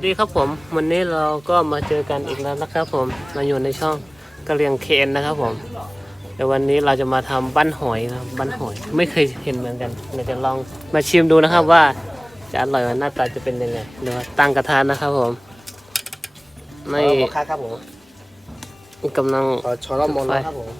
วัสดีครับผมวันนี้เราก็มาเจอกันอีกแล้วนะครับผมมาอยู่ในช่องกะเรียงเคนนะครับผมเดี๋ยววันนี้เราจะมาทำบ้านหอยนะครับบ้านหอยไม่เคยเห็นเหมือนกันเราจะลองมาชิมดูนะครับว่าจะอร่อยว่าหน้าตาจะเป็นยังไงเดี๋ยวตั้งกระทะนะครับผมในพ่อค้าครับผมกำลังขอช้อนละมนนะครับผม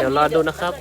เดี๋ยวรอดูนะครับ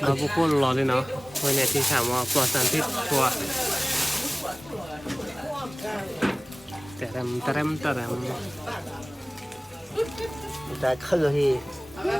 เราพวกคุณรอเลยเนาะเพราะเนี่ยที่ถามว่าปลอดสารพิษตัวแต่รำแต่รำแต่รำแต่คือที่ไม่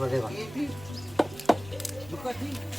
พอได้ก่อนเ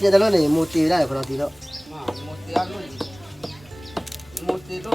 นี่ยแต่ละนี่มูตีได้พอตีแล้ว Mutilo,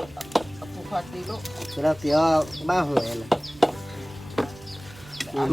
apukatilo, เวลาเตียวบ้าหวยนะ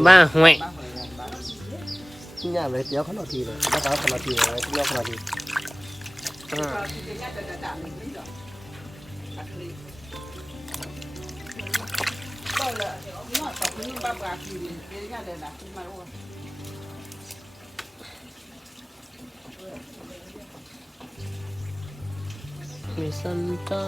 บ้าห่วย ที่นี่เลยเตียวขนาดทีเลยบ้าขนาดทีเลยเตียวขนาดทีอ่ามีซันต้า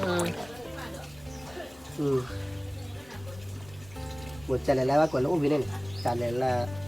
อืมหมดใจแล้วว่ากว่าแล้วอุ้มวินเนี่ยจานแล้ว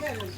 ได้เลย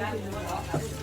ได้เลย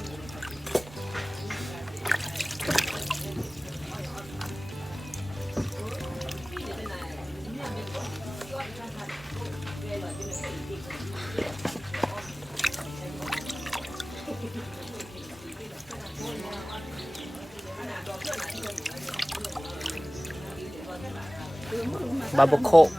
บาบุโคน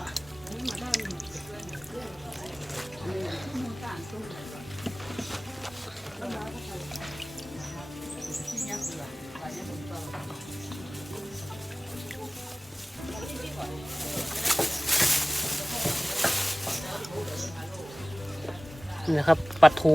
ี่นะครับปลาทู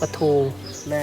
ปลาทูแม่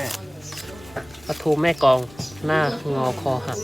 ปลาทูแม่กอง หน้างอคอหัก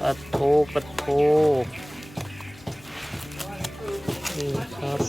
ปะโทปะโทนี่ครับ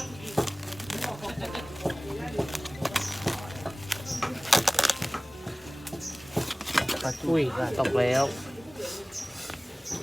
ปลาจุ้ยตกแล้ว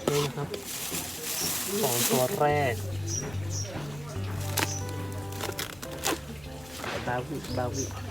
นี่นะครับสองตัวแรกบาวิบาวิ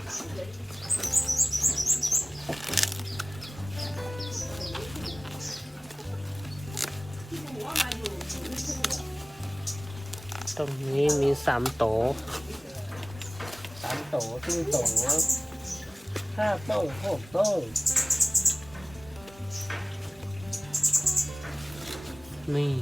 ตรงนี้มีสามโตสามโตสี่โตห้าโตหกโตนี่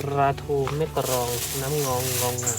ปลาทูไม่กรองน้ำงองงองอะ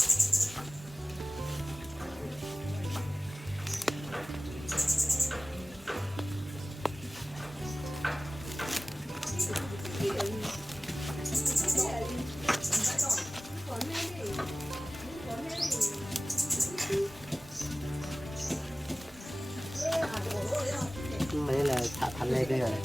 เลยถาทันเลยก็เลย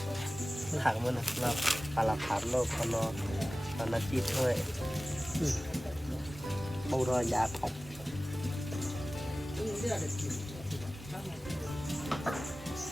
ถังมันนะเราปลาหลับถาโลกพอนอตอนนั้นจีช่วยปูรอยาออก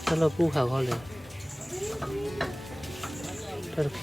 ถ้าเรากู้เขาเขาเลยถ้าโอเค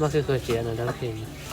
มาคือเคยเสียนะถ้าโอเค le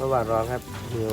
ระหว่างรอครับหิว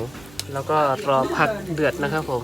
แล้วก็รอผักเดือดนะครับผม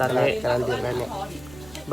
ตอนนี้กำลังเดือดแล้วเนี่ย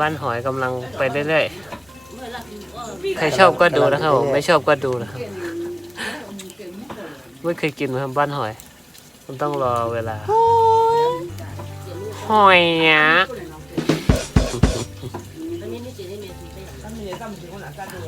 บ้านหอยกำลังไปเรื่อยๆใครชอบก็ดูนะครับผมไม่ชอบก็ดูนะครับไม่เคยกินนะครับบ้านหอย มันต้องรอเวลา หอยอะ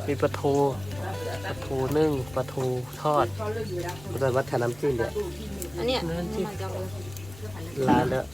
มีปลาทูป ลาทูนึ่งปลาทูทอดตอนวัดทาน้ำจิ้มเนี่ยอันเนี้ยนั่นสิมันจะเอาร้านแล้ว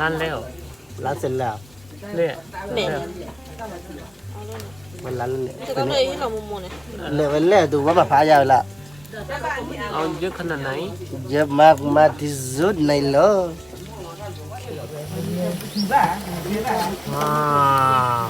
นั่นแล้วร้านเสร็จแล้วเนี่ยเบ็ดมันร้านเนี่ยจะต้องเลยที่เรามุมๆเนี่ยเลยวันแรกดูว่ามาพายาวละเอาเยอะขนาดไหน เยอะมากมากที่สุดในโลกว้าว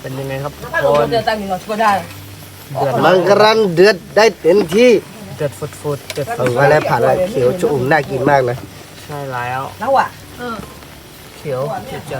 เป็นยังไงครับทุกคน เดือดมันกำลังเดือดได้เต็มที่เดือดฟุดๆเดือดเออว่าแล้วผ่านแล้วเขียวจุ่มน่ากินมากเลยใช่แล้ว Nawa. เขียวจิตใจ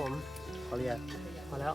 ผมเขาเรียกพอแล้ว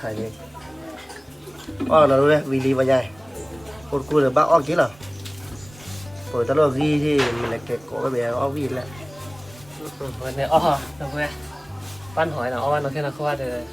นไทยนี่อ้อเรารู้เลยวีรีบรรยายคนกูเลยบ้าอ้อกี้เหรอเปิดตลอดที่ที่มันเลยเก็บโก้ไปแบบอ้อวีแหละวันนี้อ้อเราไปปั้นหอยนะอ้อวันเราแค่นักว่าเลย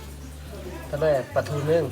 ก็ด้วยปลาทูนึ่ง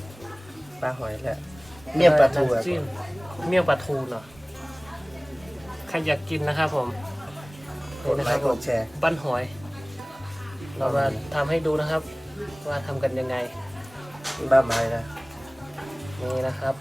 ปลาหอยแหละเมี่ยงปลาทูอะน้ำจิ้มเมี่ยงปลาทูเนาะใครอยากกินนะครับผมกดไลค์กดแชร์บ้านหอย เรามาทำให้ดูนะครับ ว่าทำกันยังไง บ้าไม้นะนี่นะครับ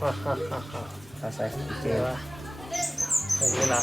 ฮ่าฮ่าฮ่าฮ่าเอาใส่เจเดี๋ยวว่าอย่างนี้เหรอ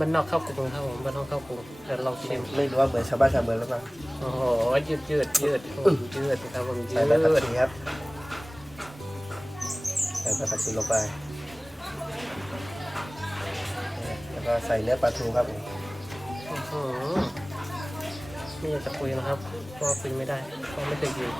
มันนอกเข้ากรุงครับผมมันนอกเข้ากรุงเดี๋ยวลองชิมไม่รู้ว่าเหมือนชาวบ้านชาวเมืองหรือเปล่าโอ้โหยืดยืดยืดโอ้โหยืดครับผมยืใส่ใบผักดชีครับใส่ใบผักชีลงไปแล้วก็ใส่เนื้อปลาทูครับผม อื้อหือไม่อยากจะคุยนะครับเพราะว่าคุยไม่ได้เพราะไม่เคยกิน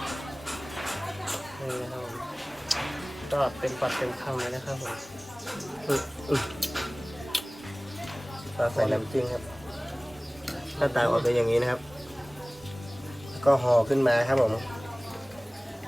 นี่นะครับผมก็เป็นปัดเต็มคำเลยนะครับผมก็ใส่น้ำจิ้มครับหน้าตาออกเป็นอย่างนี้นะครับแล้วก็ห่อขึ้นมาครับผม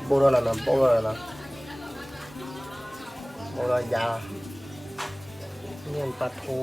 โบโรลานะโบโรลานะโบโรยาวเมี่ยงปลาทู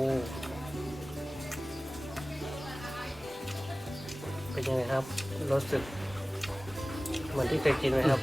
เป็นยังไงครับรู้สึกเหมือนที่เคยกินไหมครับ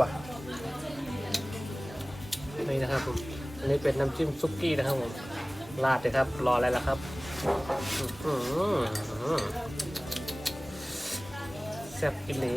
ว่ะนี่นะครับผมอันนี้เป็นน้ำจิ้มซุกี้นะครับผมราดเลยครับ รออะไรล่ะครับอื้อหือแซ่บกินหลี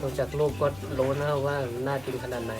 ดูจากรูปก็รู้นะครับว่าน่ากินขนาดไหน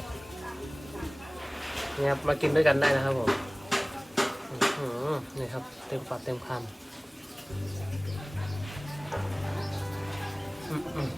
เนี่ยครับมากินด้วยกันได้นะครับผม อื้อหือนี่ครับ เต็มปากเต็มคำอื้อหือ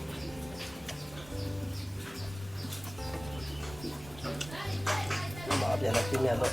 บอกอย่าน้ำจิ้มเนี่ยลูก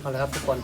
เอาเลยครับทุกคน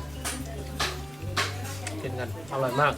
กินกัน อร่อยมาก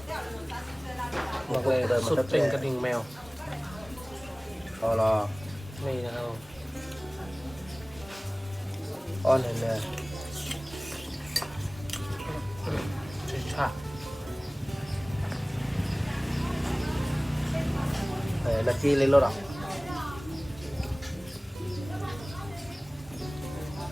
บอกเลยสุดก็ติ่งกระดิ่งแมวพอรอนี่นะครับอ้อนเนื้อชิ เออนาจีเลยรถอะ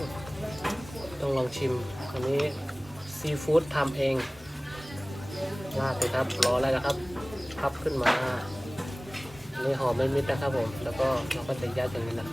嗯ต้องลองชิมอันนี้ซีฟู้ดทำเองราดเลยครับ รอแล้วนะครับ พับขึ้นมา ในห่อไม่มิดนะครับผม แล้วก็เราก็จะยัดอย่างนี้นะ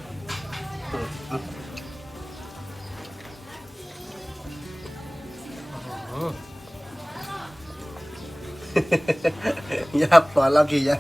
ยับตอนเรากี่ยับ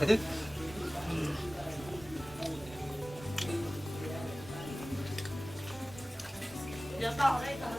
เดี๋ยวต่อได้ต่อ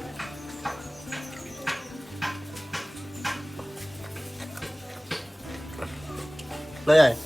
น้อยใหญ่เลยเลา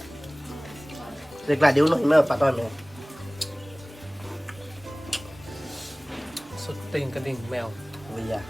ต้อยไหมสุดติ่งกระดิ่งแมววิยา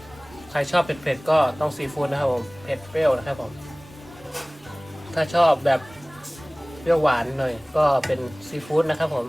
ใครชอบเผ็ดๆก็ต้องซีฟู้ดนะครับผมเผ็ดเปรี้ยวนะครับผม ถ้าชอบแบบเปรี้ยวหวานหน่อย ก็เป็นซีฟู้ดนะครับผม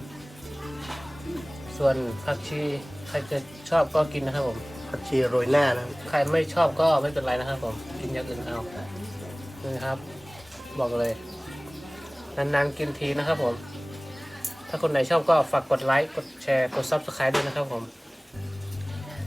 ส่วนผักชีใครจะชอบก็กินนะครับผมผักชีโรยหน้านะใครไม่ชอบก็ไม่เป็นไรนะครับผม กินอย่างอื่นเอานี่นะครับ บอกเลย นานๆกินทีนะครับผม ถ้าคนไหนชอบก็ฝากกดไลค์ กดแชร์ กด subscribe ด้วยนะครับผม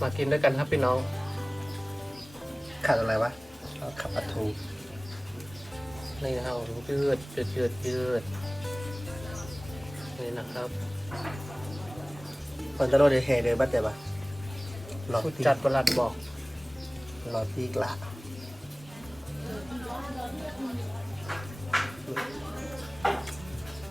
มากินด้วยกันครับพี่น้อง ขาดอะไรวะเอาขับปลาทูนี่นะครับผมยืดยืดยืดยืดนี่นะครับ คนตะโรเดเฮเดยบัตเตบะหลอดผู้ที่จัดประหลัดบอกหลอดที่กล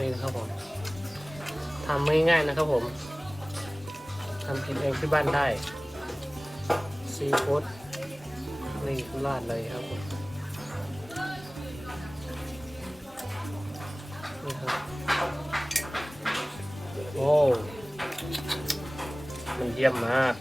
านี่นะครับผมทำง่ายๆนะครับผมทำกินเองที่บ้านได้ซีฟู้ดนี่ราดเลยครับผมนี่ครับโอ้มันเยี่ยมมาก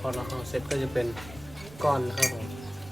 พอเราเสร็จก็จะเป็น ก้อนนะครับผม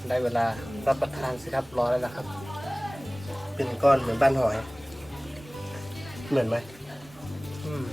ได้เวลารับประทานสิครับรอแล้วนะครับ เป็นก้อนเหมือนบ้านหอย เหมือนไหมอืม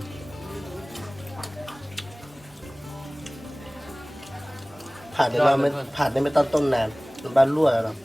ผ่านได้เราไม่ยอดเลยผ่านได้ไม่ต้องต้มนานมันบ้านรั่วแล้วเนาะ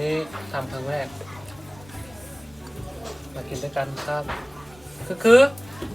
นี่ทำครั้งแรก มากินด้วยกันครับ คือคือ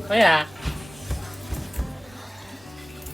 ไม่อยาก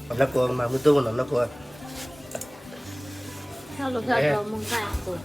ผมน่ากลัวมามือตู้หนอมน่ากลัวถ้าเราจะเรามึงใส่ตุ่น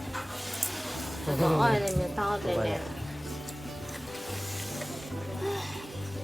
ก็อ้อยเลยเนี่ยทอดเลยเนี่ย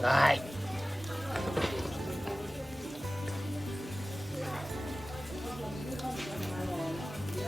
ได้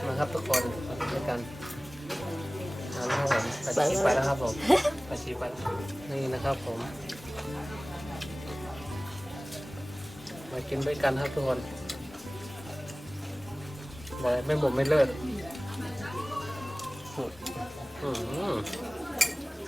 มาครับทุกคนมากินด้วยกันเอาละครับผมไปชีไปแล้วครับผม ไปชีไปแล้วนี่นะครับผม มากินด้วยกันครับทุกคนบอกเลยไม่หมดไม่เลิศอืม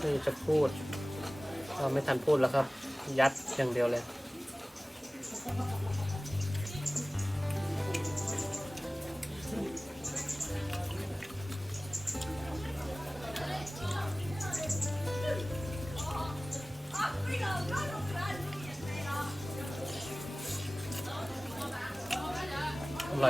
นี่จะพูดเราไม่ทันพูดแล้วครับ ยัดอย่างเดียวเลย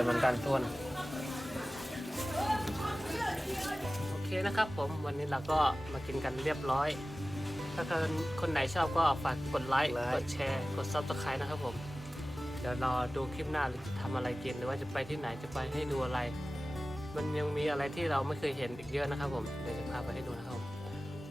เหมือนกันทุกคนโอเคนะครับผมวันนี้เราก็มากินกันเรียบร้อย ถ้าคนคนไหนชอบก็ฝากกดไลค์ กดแชร์กดซับสไครต์นะครับผม เดี๋ยวรอดูคลิปหน้าหรือจะทำอะไรกินหรือว่าจะไปที่ไหนจะไปให้ดูอะไร มันยังมีอะไรที่เราไม่เคยเห็นอีกเยอะนะครับผมเดี๋ยวจะพาไปให้ดูนะครับผม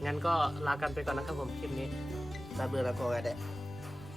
งั้นก็ลากันไปก่อนนะครับผมคลิปนี้ ตาเบื่อแล้วพอกันแหละ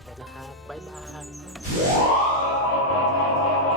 เดี๋ยวนะครับบ๊ายบาย